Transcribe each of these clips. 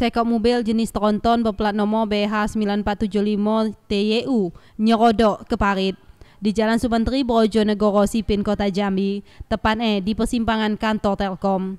sekop mobil jenis tronton berplat nomor BH9475 TYU nyerodok ke parit di Jalan Subantri Brojonegoro Sipin Kota Jambi, tepatnya di persimpangan kantor Telkom.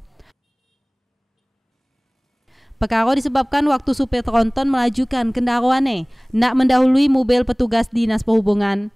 Perkara disebabkan waktu supir tronton melajukan kendaraannya nak mendahului mobil petugas dinas perhubungan.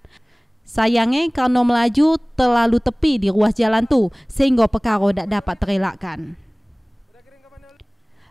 Sayangnya karena melaju terlalu tepi di ruas jalan tu sehingga perkara tak dapat terelakkan.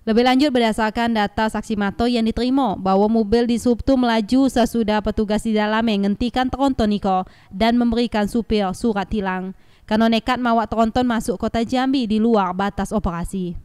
Lebih lanjut berdasarkan data saksi mata yang diterima bahwa mobil di sub tu melaju sesudah petugas di dalamnya menghentikan tronton Niko dan memberikan supir surat tilang. Karena nekat mawak tronton masuk kota Jambi di luar batas operasi.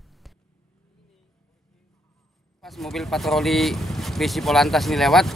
Pas mobil patroli besi Polantas ini lewat,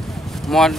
mau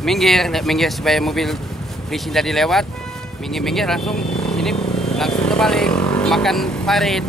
minggir, minggir supaya mobil besi tadi lewat, minggir-minggir langsung ini langsung terbalik, makan parit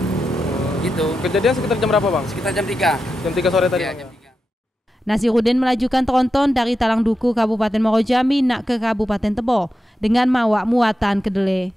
gitu. Kejadian sekitar jam berapa bang? Sekitar jam 3 Jam 3 sore tadi. Ya, jam ya? 3. Nasiruddin melajukan tronton dari Talang Duku Kabupaten Morojambi nak ke Kabupaten Tebo dengan mawak muatan kedelai.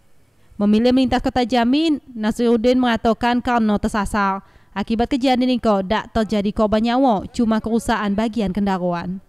Memilih melintas kota Jambi, Nasiruddin mengatakan karena tersasar. Akibat kejadian ini kok tak terjadi korban nyawa, cuma kerusakan bagian kendaraan.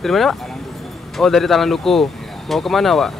Dari mana pak? Oh dari Talang Duku. Mau ke mana pak?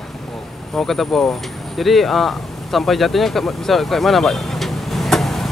Mau ke Tepo. Jadi uh, sampai jatuhnya ke, bisa kayak mana pak?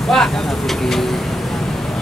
Pak, pergi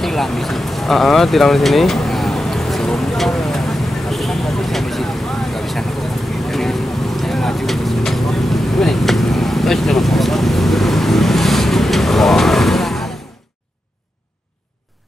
tilang di sini. Ah, uh, tilang di sini. Nah, sebelum kan bagus sampai situ, nggak bisa Jadi saya maju ke sini. Ini, terus terus.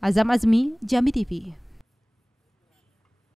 Azam Azmi, Jambi TV.